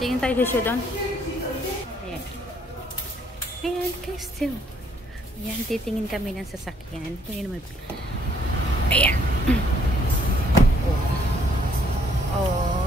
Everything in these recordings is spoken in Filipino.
Tingin tayo sa shoe doon. Ayan. Ayan, guys, still. Ayan, titingin kami ng sasakyan. Ito yun naman. Ayan. Oh.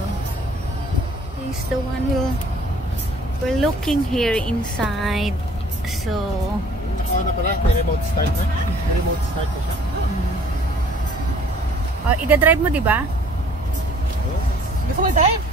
He's the one who we're looking here inside. So, Oo na pala, may remote start na. May remote start na siya. oh, ida-drive mo, di ba? Gusto mo tayo?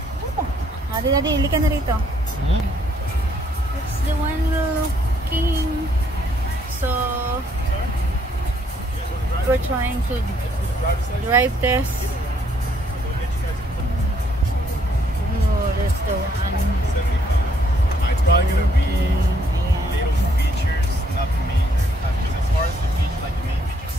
Di, ka na rito. Hmm? It's the one looking. So, we're trying to drive test.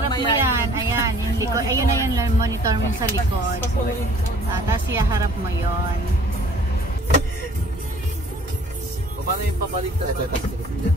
Kainarap mo yan, ayan, yung likod, ayun na yung monitor mo sa likod. Ah, tapos iharap mo yon. O paano yung pabalik Ito, ito, ito.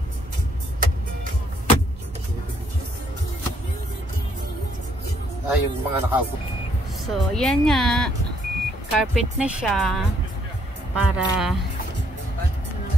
Ah, yung mga nakaupo. So, yan nga. Carpet na siya. Para,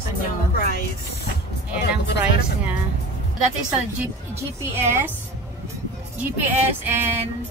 Ano? price? ayan ang price niya. That is a G- GPS. GPS and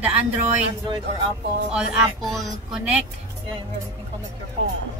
the Android Android or Apple. all Apple Connect. Yeah, where you can connect your phone.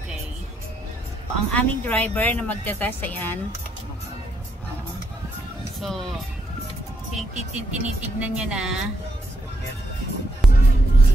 Okay. Ang aming driver na magtatest ayan. Oo. So, tin- tin- tinitignan niya na.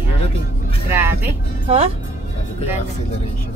Everything. Grabe. Huh? Ganda. acceleration.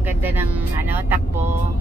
Ganda ng ano, takbo.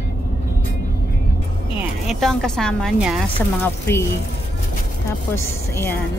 Ayan. Ito ang kasama niya sa mga free. Tapos, ayan.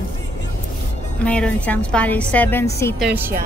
Mayroon siyang pali 7-seater siya.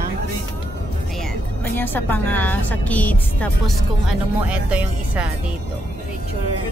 Ayan. Kanya sa pang ah, sa kids. Tapos kung ano mo, ito yung isa dito. Temperature.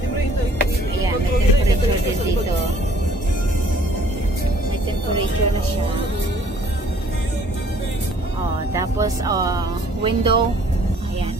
Ayan, may temperature din dito. May temperature na siya. Oh, tapos oh, window. Ayan.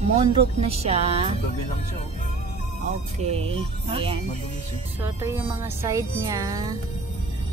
Moonroof na siya. Lang siya. oh. Okay. Ayan. Madumi siya. So, ito yung mga side niya.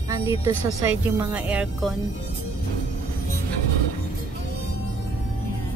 Andito sa side yung mga aircon. Ayan.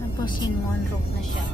Tapos yung moonroof na siya.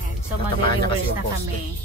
Ayan. So, magre-reverse na kami.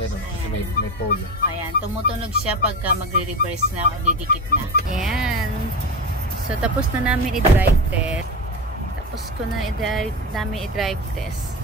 Ayun, oh, kasi may, may pole. Ayan, tumutunog siya pagka magre-reverse na o didikit na. Ayan. So, tapos na namin i-drive test. Ko na i-drive, namin i-drive test.